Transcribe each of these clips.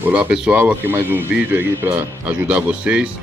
Olá pessoal, aqui mais um vídeo aqui para ajudar vocês.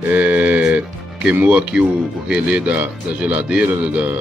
É, queimou aqui o, o relé da, da geladeira né, da,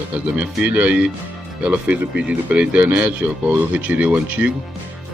da, casa da minha filha e ela fez o pedido pela internet, ao qual eu retirei o antigo.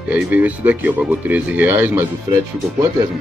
E aí veio esse daqui, ó, pagou 13 reais, mas o frete ficou quanto, Esma?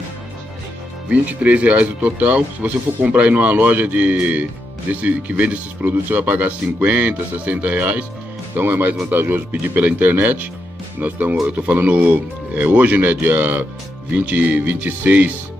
23 reais o total. Se você for comprar em uma loja de desse, que vende esses produtos, você vai pagar 50, 60 reais. Então é mais vantajoso pedir pela internet. Nós estamos, eu estou falando é, hoje, né, dia 20, 26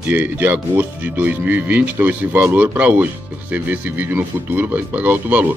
de, de agosto de 2020, então esse valor para hoje. Se você ver esse vídeo no futuro, vai pagar outro valor.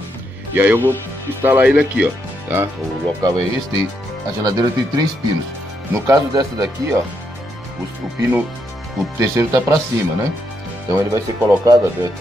E aí eu vou instalar ele aqui, ó, tá? O local é esse, tem, a geladeira tem três pinos. No caso dessa daqui, ó, o, o pino, o terceiro tá para cima, né? Então ele vai ser colocado, até,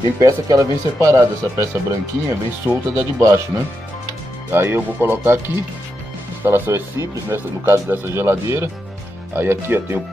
tem peça que ela vem separada, essa peça branquinha vem solta da de baixo, né? Aí eu vou colocar aqui, instalação é simples, nessa, no caso dessa geladeira. Aí aqui ó, tem o...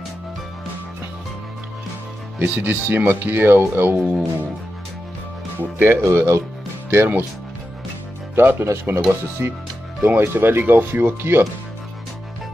Esse de cima aqui é o, é o, o, ter, é o termostato, né? Com o negócio assim. Então aí você vai ligar o fio aqui, ó.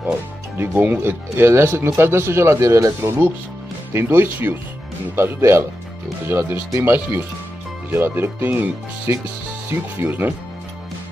ó ligou um, é, é no caso dessa geladeira Electrolux, tem dois fios, no caso dela. Tem outras geladeiras que tem mais fios. Tem geladeira que tem cinco, cinco fios, né?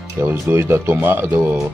Que é os dois da, toma, do,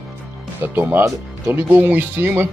da tomada. Então ligou um em cima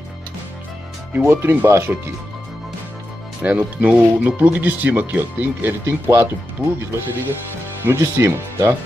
e o outro embaixo aqui. Né? No, no, no plug de cima aqui, ó. Tem, ele tem quatro plugs, mas você liga no de cima, tá?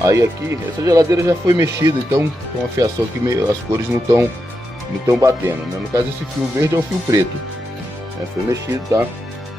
Aí aqui, essa geladeira já foi mexida, então com a fiação aqui, as cores não estão não estão batendo, né? No caso esse fio verde é o fio preto. É, foi mexido, tá?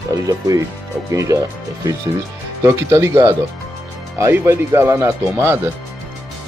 Ali já foi, alguém já, já fez o serviço. Então aqui tá ligado, ó. Aí vai ligar lá na tomada.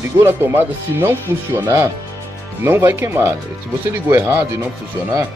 Ligou na tomada, se não funcionar, não vai queimar. Se você ligou errado e não funcionar,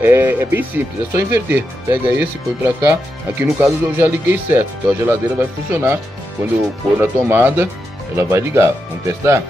é, é, bem simples, é só inverter. Pega esse, põe pra cá. Aqui no caso eu já liguei certo, então a geladeira vai funcionar. Quando eu pôr na tomada, ela vai ligar. Vamos testar?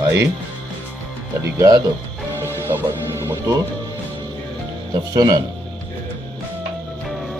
Aí, tá ligado, ó. Vai ficar o barulho do motor. Tá funcionando.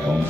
Então,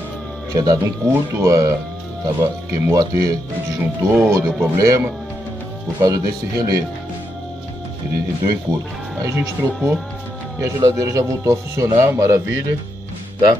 tinha dado um curto, a, tava, queimou até o disjuntor, deu problema, por causa desse relé. Ele entrou em curto. Aí a gente trocou e a geladeira já voltou a funcionar, maravilha. Tá?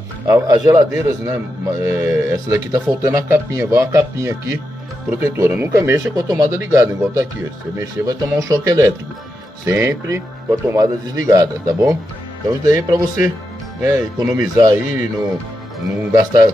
As geladeiras, né? É, essa daqui tá faltando a capinha, vai uma capinha aqui protetora. Nunca mexa com a tomada ligada, igual tá aqui. Se mexer, vai tomar um choque elétrico. Sempre com a tomada desligada, tá bom? Então isso daí é para você né, economizar aí, no, não gastar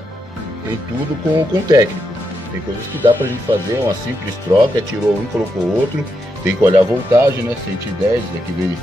em tudo com, com técnico. Tem coisas que dá pra gente fazer, uma simples troca, tirou um, colocou outro, tem que olhar a voltagem, né? 110, daqui veio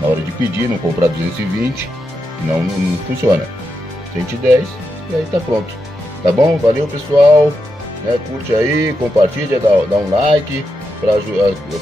na hora de pedir, não comprar 220, não, não, não funciona. 110 e aí tá pronto. Tá bom? Valeu pessoal, né? Curte aí, compartilha, dá, dá um like, pra,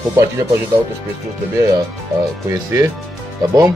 compartilha para ajudar outras pessoas também a, a conhecer, tá bom?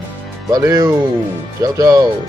Valeu, tchau, tchau.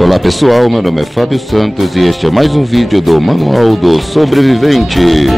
Olá pessoal, meu nome é Fábio Santos e este é mais um vídeo do Manual do Sobrevivente.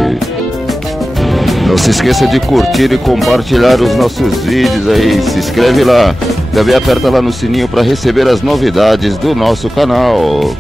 Não se esqueça de curtir e compartilhar os nossos vídeos aí, se inscreve lá, também aperta lá no sininho para receber as novidades do nosso canal.